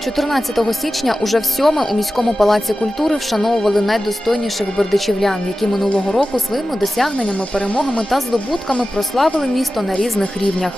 14 січня уже всьоме у міському палаці культури вшановували найдостойніших бердичівлян, які минулого року своїми досягненнями, перемогами та здобутками прославили місто на різних рівнях.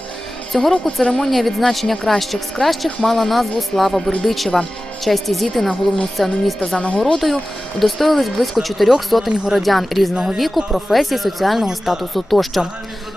Цього року церемонія відзначення кращих з кращих мала назву Слава Бердичева. Честі зійти на головну сцену міста за нагородою удостоїлись близько чотирьох сотень городян різного віку, професій, соціального статусу тощо.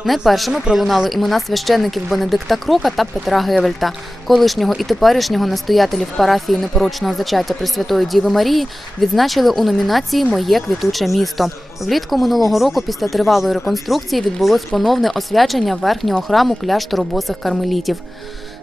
Найпершими пролунали імена священників Бенедикта Крока та Петра Гевельта, колишнього і теперішнього настоятелів парафії непорочного зачаття Пресвятої Діви Марії відзначили у номінації Моє квітуче місто. Влітку минулого року після тривалої реконструкції відбулось поновне освячення верхнього храму кляштору босих кармелітів.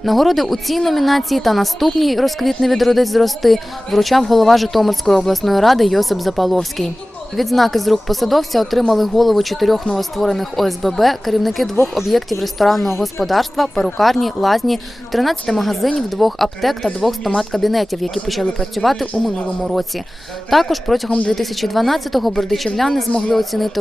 Нагороди у цій номінації та наступній розквітне відродить зрости вручав голова Житомирської обласної ради Йосип Запаловський. Відзнаки з рук посадовця отримали голови чотирьох новостворених ОСББ, керівники двох об'єктів ресторанного господарства, перукарні, лазні, 13 магазинів, двох аптек та двох стомат-кабінетів, які почали працювати у минулому році. Також протягом 2012-го бердичівляни змогли оцінити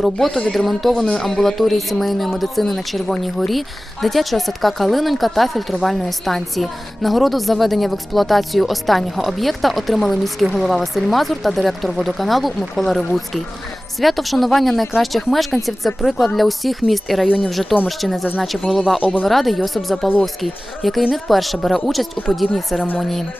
роботу відремонтованої амбулаторії сімейної медицини на Червоній горі, дитячого садка Калинонька та фільтрувальної станції. Нагороду за введення в експлуатацію останнього об'єкта отримали міський голова Василь Мазур та директор водоканалу Микола Ревуцький. Свято вшанування найкращих мешканців це приклад для усіх міст і районів Житомирщини, зазначив голова облради Йосип Запаловський, який не вперше бере участь у подібній церемонії.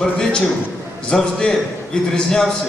Бердичів завжди відрізнявся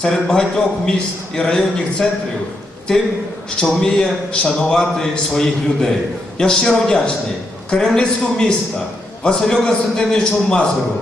серед багатьох міст і районних центрів тим, що вміє шанувати своїх людей. Я щиро вдячний керівництву міста Василю Константиновичу Мазуру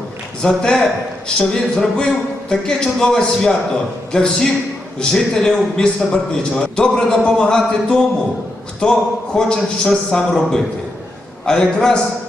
за те, що він зробив таке чудове свято для всіх жителів міста Бердичева. Добре допомагати тому, хто хоче щось сам робити. А якраз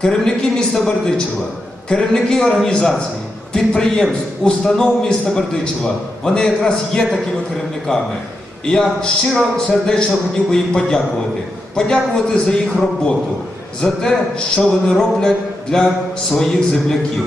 керівники міста Бердичева, керівники організацій, підприємств, установ міста Бердичева, вони якраз є такими керівниками. І я щиро сердечно хотів би їм подякувати. Подякувати за їх роботу, за те, що вони роблять для своїх земляків.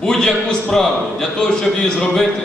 Будь-яку справу для того, щоб її зробити,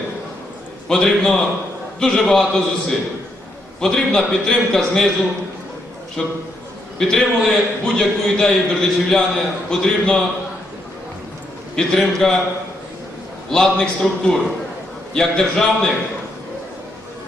потрібно дуже багато зусиль. Потрібна підтримка знизу, щоб підтримували будь-яку ідею бердичівляни, потрібна підтримка владних структур, як державних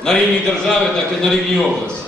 на рівні держави, так і на рівні області.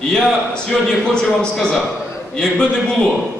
І я сьогодні хочу вам сказати, якби не було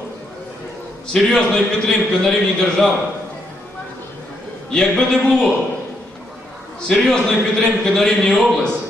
серйозної підтримки на рівні держави, Якби не було серйозної підтримки на рівні області,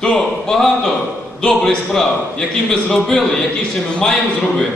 то багато добрих справ, які ми зробили, які ще ми маємо зробити,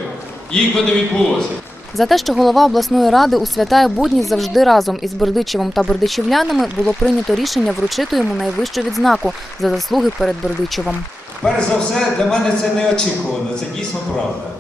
їх би не відбулося. За те, що голова обласної ради у святає будні завжди разом із Бердичевом та бердичівлянами було прийнято рішення вручити йому найвищу відзнаку за заслуги перед Бердичевом. Перш за все, для мене це неочікувано, це дійсно правда.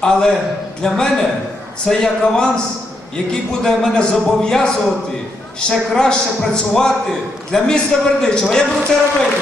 Але для мене це як аванс, який буде мене зобов'язувати ще краще працювати для міста Бердичева. Я буду це робити.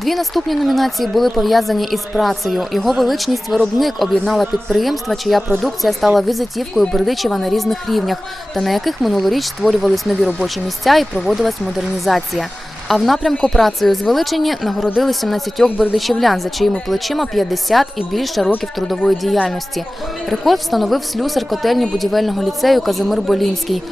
Дві наступні номінації були пов'язані із працею. Його величність виробник об'єднала підприємства, чия продукція стала візитівкою Бердичева на різних рівнях, та на яких минулоріч створювались нові робочі місця і проводилась модернізація. А в напрямку працею звеличені нагородили 17 бердичівлян, за чиїми плечима 50 і більше років трудової діяльності. Рекорд встановив слюсар котельні будівельного ліцею Казимир Болінський,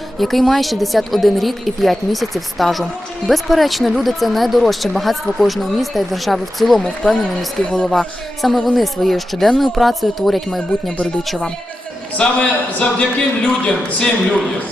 який має 61 рік і 5 місяців стажу. Безперечно, люди це найдорожче багатство кожного міста і держави в цілому, впевнений міський голова. Саме вони своєю щоденною працею творять майбутнє Бердичева. Саме завдяки людям, цим людям,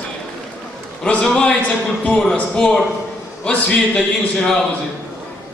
розвивається культура, спорт, освіта і інші галузі.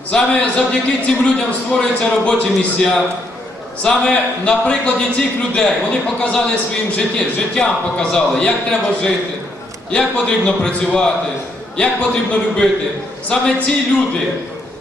Саме завдяки цим людям створюються робочі місця. Саме на прикладі цих людей вони показали своїм життям, життям показали, як треба жити, як потрібно працювати, як потрібно любити. Саме ці люди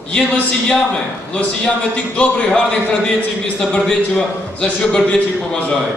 є носіями, носіями тих добрих, гарних традицій міста Бердичева, за що Бердичів поважає.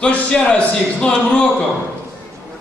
Тож ще раз всіх з Новим роком!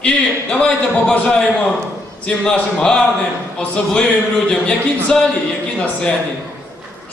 І давайте побажаємо цим нашим гарним, особливим людям, які в залі, які на сцені,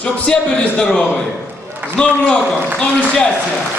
щоб всі були здорові. З Новим роком, з новим щастя!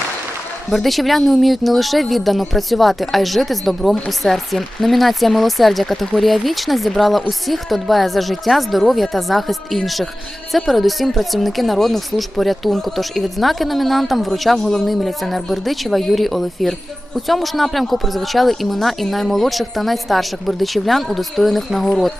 Бердичівляни вміють не лише віддано працювати, а й жити з добром у серці. Номінація милосердя категорія вічна зібрала усіх, хто дбає за життя, здоров'я та захист інших. Це передусім працівники народних служб порятунку. Тож і відзнаки номінантам вручав головний міліціонер Бердичева Юрій Олефір. У цьому ж напрямку прозвучали імена і наймолодших та найстарших бердичівлян, удостоєних нагород.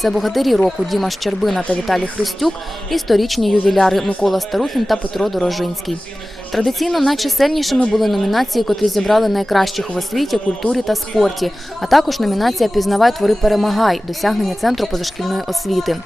Це богатирі року Діма Щербина та Віталій Христюк і сторічні ювіляри Микола Старухін та Петро Дорожинський. Традиційно найчисельнішими були номінації, котрі зібрали найкращих в освіті, культурі та спорті, а також номінація Пізнавай твори перемагай досягнення центру позашкільної освіти.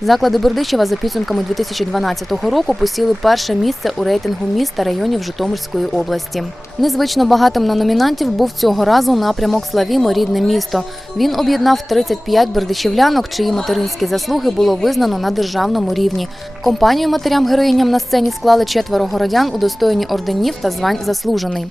Заклади Бердичева за підсумками 2012 року посіли перше місце у рейтингу міст та районів Житомирської області. Незвично багатим на номінантів був цього разу напрямок Славімо рідне місто. Він об'єднав 35 бердичівлянок, чиї материнські заслуги було визнано на державному рівні. Компанію матерям-героїням на сцені склали четверо городян, удостоєні орденів та звань заслужений.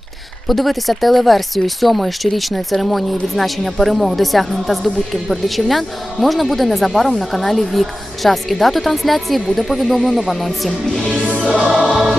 Подивитися телеверсію сьомої щорічної церемонії відзначення перемог, досягнень та здобутків бердичівлян можна буде незабаром на каналі Вік. Час і дату трансляції буде повідомлено в анонсі.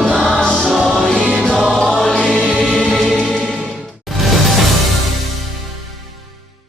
нашої долі.